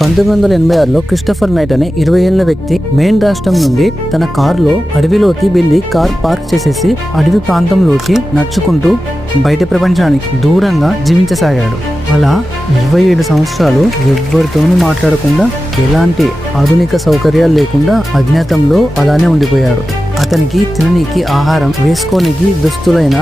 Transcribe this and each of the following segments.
పంతొమ్మిది వందల ఎనభై ఆరులో క్రిస్టఫర్ నైట్ అనే ఇరవై ఏళ్ళ వ్యక్తి మెయిన్ రాష్ట్రం నుండి తన కారులో అడవిలోకి వెళ్ళి కార్ పార్క్ చేసేసి అడవి ప్రాంతంలోకి నడుచుకుంటూ బయట ప్రపంచానికి దూరంగా జీవించసాగాడు. అలా ఇరవై ఏడు సంవత్సరాలు ఎవ్వరితోనూ మాట్లాడకుండా ఎలాంటి ఆధునిక సౌకర్యాలు లేకుండా అజ్ఞాతంలో అలానే ఉండిపోయాడు. అతనికి తిననీకి ఆహారం వేసుకోనికి దుస్తులైన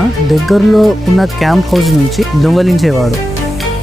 దగ్గరలో ఉన్న క్యాంప్ హౌస్ నుంచి దొంగలించేవాడు.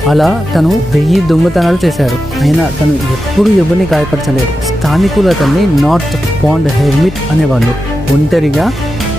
అలా తను వెయ్యి దొంగతనాలు చేశాడు. అయినా తను ఎప్పుడు ఎవరిని గాయపరచలేదు. స్థానికులు అతన్ని నార్త్ పాండ్ హెర్మిట్ అనేవాళ్ళు. ఒంటరిగా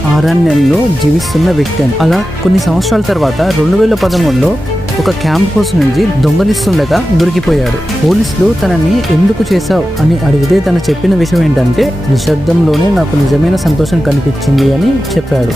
అరణ్యంలో జీవిస్తున్న వ్యక్తి అని. అలా కొన్ని సంవత్సరాల తర్వాత రెండు వేల పదమూడులో ఒక క్యాంప్ హౌస్ నుంచి దొంగలిస్తుండగా దొరికిపోయాడు. పోలీసులు తనని ఎందుకు చేశావు అని అడిగితే తను చెప్పిన విషయం ఏంటంటే నిశ్శబ్దంలోనే నాకు నిజమైన సంతోషం కనిపించింది అని చెప్పాడు.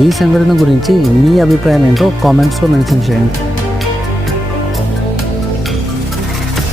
ఈ సంఘటన గురించి మీ అభిప్రాయం ఏంటో కామెంట్స్లో మెన్షన్ చేయండి.